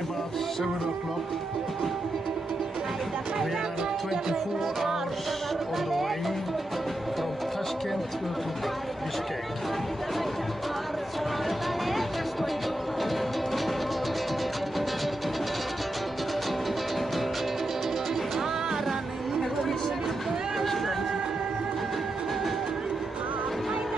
about 7 o'clock. We are 24 hours on the way from Tashkent to Bishkek.